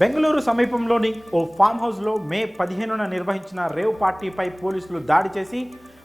బెంగళూరు సమీపంలోని ఓ ఫామ్ హౌస్లో మే పదిహేనున నిర్వహించిన రేవ్ పార్టీపై పోలీసులు దాడి చేసి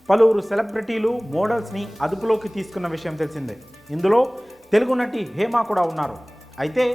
పలువురు సెలబ్రిటీలు మోడల్స్ని అదుపులోకి తీసుకున్న విషయం తెలిసిందే. ఇందులో తెలుగు నటి హేమ కూడా ఉన్నారు. అయితే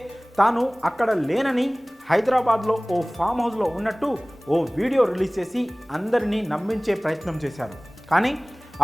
తాను అక్కడ లేనని హైదరాబాద్లో ఓ ఫామ్ హౌస్లో ఉన్నట్టు ఓ వీడియో రిలీజ్ చేసి అందరినీ నమ్మించే ప్రయత్నం చేశారు. కానీ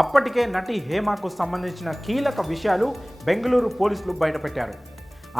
అప్పటికే నటి హేమకు సంబంధించిన కీలక విషయాలు బెంగళూరు పోలీసులు బయటపెట్టారు.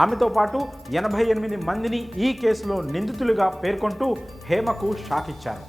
ఆమెతో పాటు ఎనభై ఎనిమిది మందిని ఈ కేసులో నిందితులుగా పేర్కొంటూ హేమకు షాక్ ఇచ్చారు.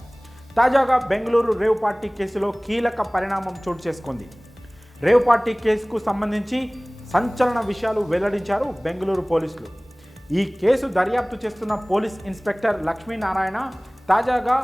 తాజాగా బెంగళూరు రేవ్ పార్టీ కేసులో కీలక పరిణామం చోటు చేసుకుంది. రేవ్ పార్టీ కేసుకు సంబంధించి సంచలన విషయాలు వెల్లడించారు బెంగళూరు పోలీసులు. ఈ కేసు దర్యాప్తు చేస్తున్న పోలీస్ ఇన్స్పెక్టర్ లక్ష్మీనారాయణ తాజాగా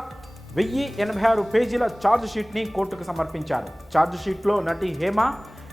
వెయ్యి ఎనభై ఆరు పేజీల ఛార్జ్ షీట్ని కోర్టుకు సమర్పించారు. ఛార్జ్ షీట్లో నటి హేమ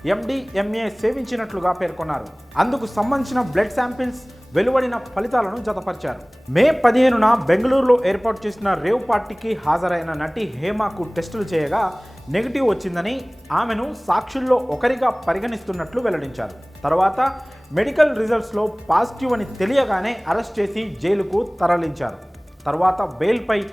ఎండిఎంఏ సేవించినట్లుగా పేర్కొన్నారు. అందుకు సంబంధించిన బ్లడ్ శాంపిల్స్ వెలువడిన ఫలితాలను జతపరిచారు. మే పదిహేనున బెంగళూరులో ఏర్పాటు చేసిన రేవ్ పార్టీకి హాజరైన నటి హేమకు టెస్టులు చేయగా నెగిటివ్ వచ్చిందని ఆమెను సాక్షుల్లో ఒకరిగా పరిగణిస్తున్నట్లు వెల్లడించారు. తర్వాత మెడికల్ రిజల్ట్స్లో పాజిటివ్ అని తెలియగానే అరెస్ట్ చేసి జైలుకు తరలించారు. తర్వాత బెయిల్పై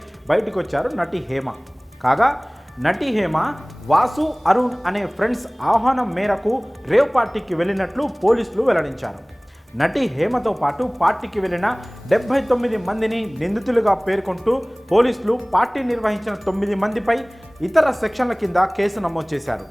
బయటకొచ్చారు నటి హేమ. కాగా నటి హేమ వాసు అరుణ్ అనే ఫ్రెండ్స్ ఆహ్వానం మేరకు రేవ్ పార్టీకి వెళ్ళినట్లు పోలీసులు వెల్లడించారు. నటి హేమతో పాటు పార్టీకి వెళ్ళిన డెబ్బై తొమ్మిది మందిని నిందితులుగా పేర్కొంటూ పోలీసులు పార్టీ నిర్వహించిన తొమ్మిది మందిపై ఇతర సెక్షన్ల కింద కేసు నమోదు చేశారు.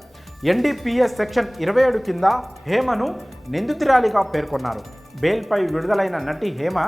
ఎన్డీపీఎస్ సెక్షన్ ఇరవై ఏడు కింద హేమను నిందితురాలిగా పేర్కొన్నారు. బెయిల్పై విడుదలైన నటి హేమ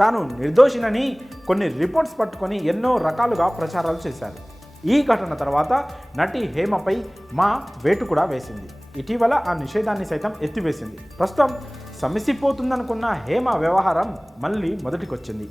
తాను నిర్దోషినని కొన్ని రిపోర్ట్స్ పట్టుకొని ఎన్నో రకాలుగా ప్రచారాలు చేశారు. ఈ ఘటన తర్వాత నటి హేమపై మా వేటు కూడా వేసింది. ఇటీవల ఆ నిషేధాన్ని సైతం ఎత్తివేసింది. ప్రస్తుతం సమసిపోతుందనుకున్న హేమ వ్యవహారం మళ్ళీ మొదటికొచ్చింది.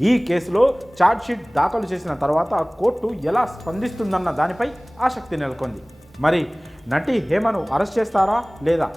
ఈ కేసులో ఛార్జ్షీట్ దాఖలు చేసిన తర్వాత కోర్టు ఎలా స్పందిస్తుందన్న దానిపై ఆసక్తి నెలకొంది. మరి నటి హేమను అరెస్ట్ చేస్తారా లేదా?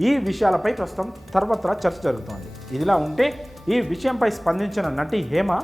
ఈ విషయాలపై ప్రస్తుతం సర్వత్రా చర్చ జరుగుతోంది. ఇదిలా ఉంటే ఈ విషయంపై స్పందించిన నటి హేమ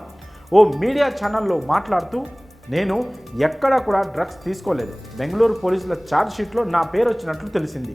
ఓ మీడియా ఛానల్లో మాట్లాడుతూ నేను ఎక్కడా కూడా డ్రగ్స్ తీసుకోలేదు. బెంగళూరు పోలీసుల ఛార్జ్ షీట్లో నా పేరు వచ్చినట్లు తెలిసింది.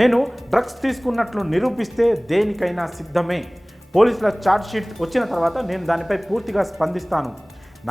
నేను డ్రగ్స్ తీసుకున్నట్లు నిరూపిస్తే దేనికైనా సిద్ధమే. పోలీసుల ఛార్జ్ షీట్ వచ్చిన తర్వాత నేను దానిపై పూర్తిగా స్పందిస్తాను.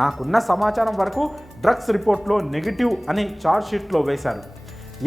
నాకున్న సమాచారం వరకు డ్రగ్స్ రిపోర్ట్లో నెగిటివ్ అని ఛార్జ్ షీట్లో వేశారు.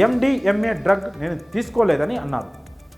ఎండిఎంఏ డ్రగ్ నేను తీసుకోలేదని అన్నారు.